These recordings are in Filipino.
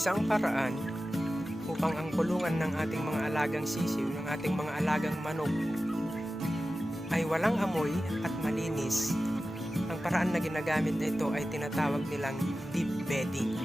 Isang paraan upang ang kulungan ng ating mga alagang sisiw, ng ating mga alagang manok ay walang amoy at malinis. Ang paraan na ginagamit na ito ay tinatawag nilang deep bedding.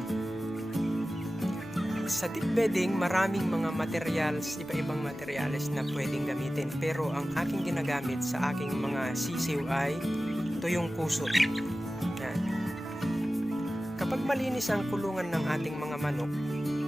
Sa deep bedding, maraming mga materials, iba-ibang materials na pwedeng gamitin. Pero ang aking ginagamit sa aking mga sisiw ay tuyong kusot. Kapag malinis ang kulungan ng ating mga manok,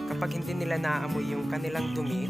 kapag hindi nila naamoy yung kanilang dumi,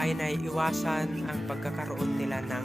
ay naiiwasan ang pagkakaroon nila ng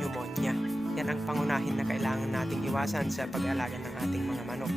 pneumonia. Yan ang pangunahin na kailangan nating iwasan sa pag-alaga ng ating mga manok.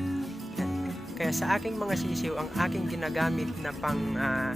Kaya sa aking mga sisiw, ang aking ginagamit na pang ah,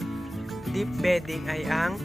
deep bedding ay ang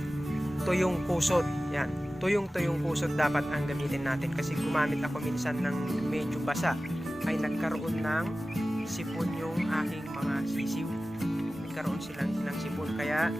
tuyong kusot. Yan. Tuyong-tuyong kusot dapat ang gamitin natin kasi gumamit ako minsan ng medyo basa ay nagkaroon ng sipon yung aking mga sisiw. Nagkaroon silang ng sipon kaya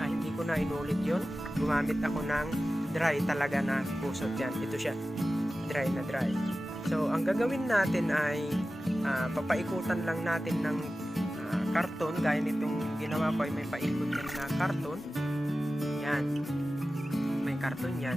ah, hindi ko na inulit yon Gumamit ako ng dry talaga na kusot yan. Ito siya. Dry na dry. So, ang gagawin natin ay ah, papaikutan lang natin ng ah, karton gaya nitong ginawa ko ay may paikot yan na karton. Yan. May karton yan.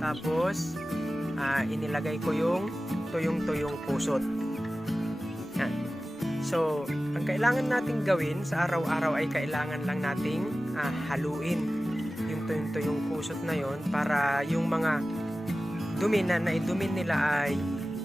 Tapos, ah, inilagay ko yung tuyong-tuyong kusot. So, ang kailangan nating gawin sa araw-araw ay kailangan lang nating ah, haluin yung tuyong-tuyong kusot na yon para yung mga dumi na naidumin nila ay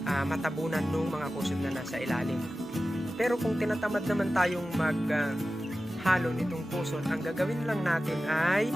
ah, matabunan nung mga kusot na nasa ilalim. Pero kung tinatamad naman tayong mag ah, halo nitong kusot, ang gagawin lang natin ay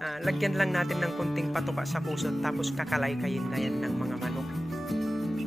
ah, lagyan lang natin ng kunting patuka sa kusot tapos kakalay-kayin na yan ng mga manok.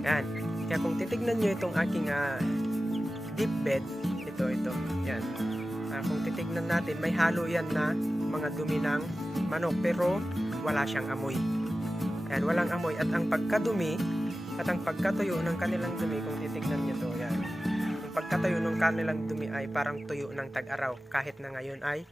Yan. Kaya kung titignan nyo itong aking ah, deep bed, ito, ito, yan. Ah, kung titignan natin, may halo yan na mga dumi ng manok pero wala siyang amoy. Yan, walang amoy. At ang pagkadumi at ang pagkatuyo ng kanilang dumi, kung titignan nyo to, yan. Yung pagkatuyo ng kanilang dumi ay parang tuyo ng tag-araw kahit na ngayon ay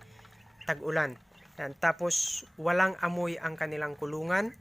tag-ulan. Yan. Tapos walang amoy ang kanilang kulungan,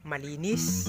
malinis,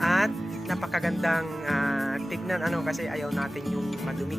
at napakagandang ah, tignan ano kasi ayaw natin yung madumi.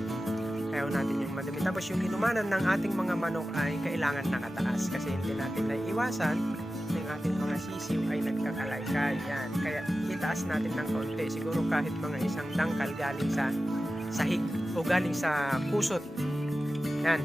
Ayaw natin yung madumi. Tapos yung inumanan ng ating mga manok ay kailangan nakataas kasi hindi natin naiiwasan ng ating mga sisiw ay nagkakalaykay. Yan. Kaya itaas natin ng konti. Siguro kahit mga isang dangkal galing sa sahig o galing sa kusot. Yan.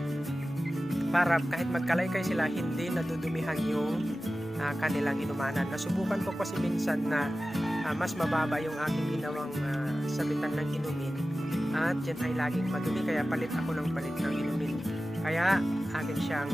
Para kahit magkalaykay sila, hindi nadudumihan yung ah, kanilang inumanan. Nasubukan ko kasi minsan na ah, mas mababa yung aking ginawang ah, sabitan ng inumin. At yan ay laging madumi kaya palit ako ng palit ng inumin. Kaya akin siyang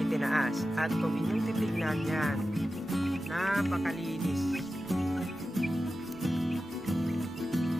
itinaas. At kung inyong titignan yan napakalinis.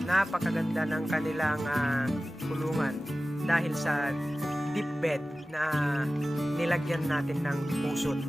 Napakaganda ng kanilang ah, kulungan. Dahil sa deep bed na nilagyan natin ng pusot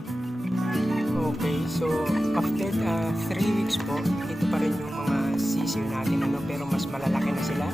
Okay, so after 3 weeks po, ito pa rin yung mga sisiw natin ano, pero mas malalaki na sila.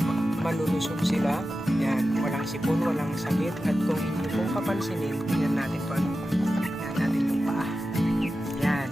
Ma- Malulusog sila. Yan, walang sipon, walang sakit. At kung inyo pong papansinin, tingnan natin po ano. Yan natin yung paa. Yan,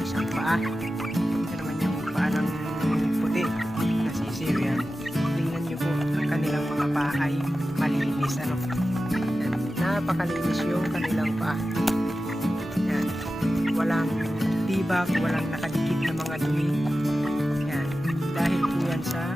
isang paa. Ito naman yung paa ng puti na sisiw yan. Tingnan nyo po, ang kanilang mga paa ay malinis. Ano? Yan, napakalinis yung kanilang paa. Walang tibak, walang nakadikit na mga dumi. Yan. Dahil po yan sa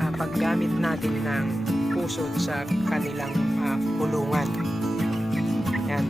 ah, paggamit natin ng pusod sa kanilang ah, kulungan. Yan.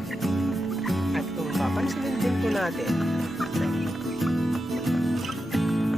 At kung papansinin din po natin,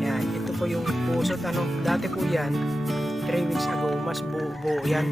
yan, ito po yung pusod. Ano, dati po yan, 3 weeks ago, mas buo yan.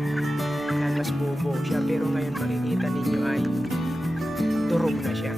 Yan, mas buo siya. Pero ngayon makikita ninyo ay durog na siya.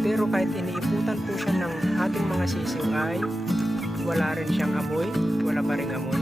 Pero kahit iniiputan po siya ng ating mga sisiw ay wala rin siyang amoy, wala pa rin amoy.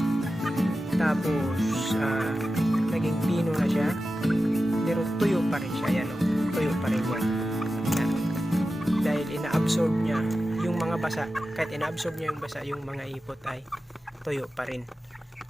Tapos ah, naging pino na siya. Pero tuyo pa rin siya, yan o. Tuyo pa rin yan. yan. Dahil ina-absorb niya yung mga basa, kahit ina-absorb niya yung basa, yung mga ipot ay tuyo pa rin.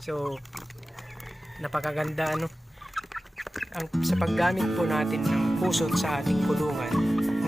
So, napakaganda ano ang sa paggamit po natin ng pusot sa ating kulungan,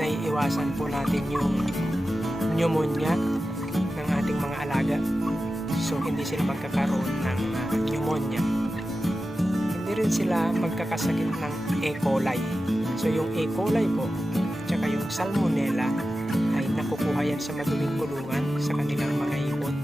naiiwasan po natin yung pneumonia ng ating mga alaga. So, hindi sila magkakaroon ng ah, pneumonia. din sila magkakasakit ng E. coli. So yung E. coli po, tsaka yung salmonella ay nakukuha yan sa maduming kulungan sa kanilang mga ipot.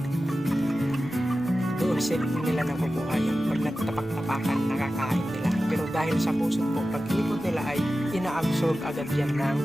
Doon sila nila nakukuha yun. Pag natapak-tapakan, nakakain nila. Pero dahil sa puso po, pag ipot nila ay ina-absorb agad yan ng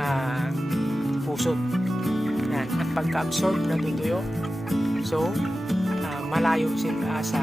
ah, puso. Yan. At pagka-absorb, natutuyo. So, ah, malayo sila sa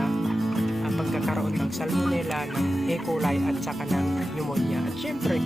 ah, pagkakaroon ng salmonella, ng E. coli at saka ng pneumonia. At syempre,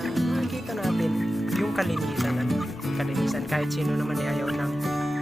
ah, makikita natin yung kalinisan. Ano? Kalinisan kahit sino naman ay ayaw ng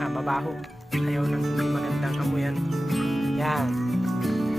ah, mabaho. Ayaw ng may magandang amoy. Ano? Yan.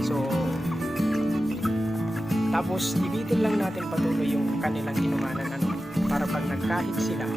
So, tapos ibitin lang natin patuloy yung kanilang inumanan ano para pag nagkahit sila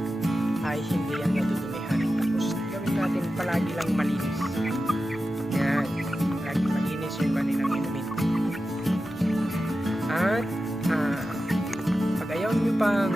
ay hindi yan natutumihan. Tapos gawin natin palagi lang malinis. Yan. Palagi malinis yung kanilang inumin. At ah, pag ayaw nyo pang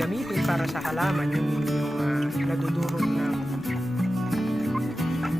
gamitin para sa halaman yung inyong ah, nadudurog ng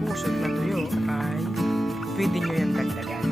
kusot na tuyo ay pwede nyo yan dagdagan.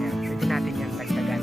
Yan, pwede natin yan dagdagan.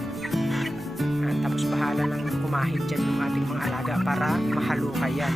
At tapos bahala lang kumahit dyan mga alaga para mahalukay yan.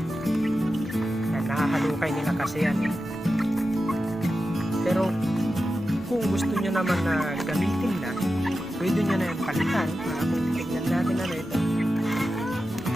Yan, nahahalukay nila kasi yan. eh. Pero kung gusto nyo naman na gamitin na, pwede nyo na yan palitan. Ah, kung tignan natin ano ito,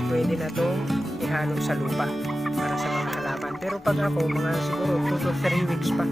pwede na itong ihalo sa lupa para sa mga halaman. Pero pag ako, mga siguro 2 to 3 weeks pa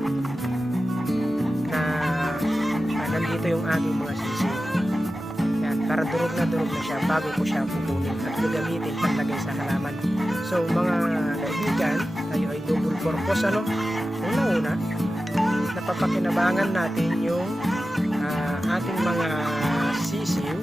na ah, nandito yung aking mga sisiw. Para durog na durog na siya bago ko siya pupunin at gagamitin panlagay sa halaman. So mga kaibigan, tayo ay double purpose ano? Una-una, napapakinabangan natin yung ah, ating mga sisiw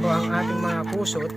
o ang ating mga pusot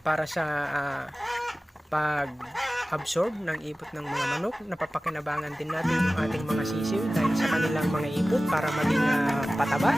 para sa ah, pag absorb ng ipot ng mga manok. Napapakinabangan din natin yung ating mga sisiw dahil sa kanilang mga ipot para maging ah, pataba.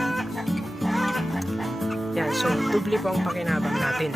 Yan, so doble po ang pakinabang natin.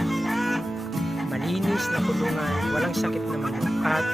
Malinis na kulungan, walang sakit na manok at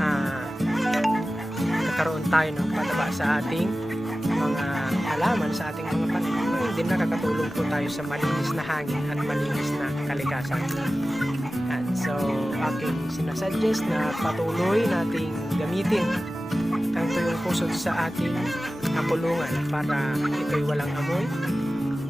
ah, nagkakaroon tayo ng pataba sa ating mga halaman sa ating mga panin. Din nakakatulong po tayo sa malinis na hangin at malinis na kalikasan. So, aking sinasuggest na patuloy nating gamitin ang tuyong pusod sa ating kapulungan para ito'y walang amoy,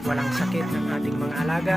walang sakit ng ating mga alaga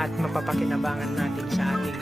at mapapakinabangan natin sa ating